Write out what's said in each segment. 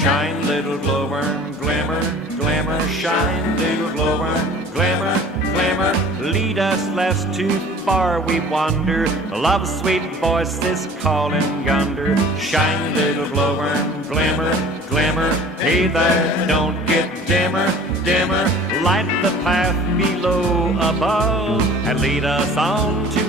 shine, little glowworm, glamour, glamour. shine, little glowworm, glamour, glamour. Lead us less too far we wander, love's sweet voice is calling yonder. Shine, little glowworm, glamour, glamour. hey there, don't get dimmer, dimmer. Light the path below, above, and lead us on to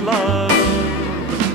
love.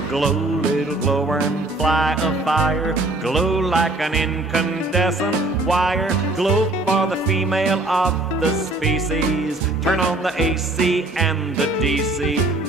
Glow, little glowworm, fly of fire, glow like an incandescent wire, glow for the female of the species. Turn on the AC and the DC.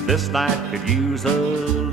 This night could use a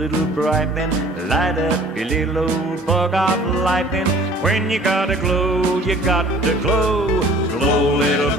little brightening. Light up your little old bug of lightning. When you gotta glow, you got to glow. Glow, little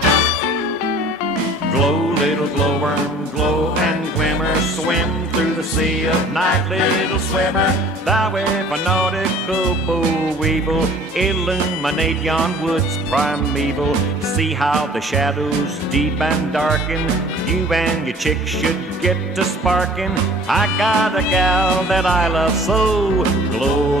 glowworm, glow. And glimmer, swim through the sea of night, little swimmer, thou with a nautical boll weevil, illuminate yon woods primeval. See how the shadows deep and darken, you and your chick should get to sparking. I got a gal that I love so, glow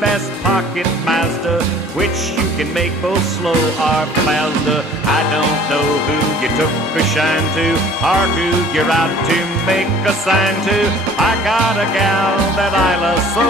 best pocket Mazda, which you can make both slow or fast. I don't know who you took a shine to, or who you're out to make a sign to. I got a gal that I love so,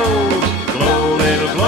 glow little glow.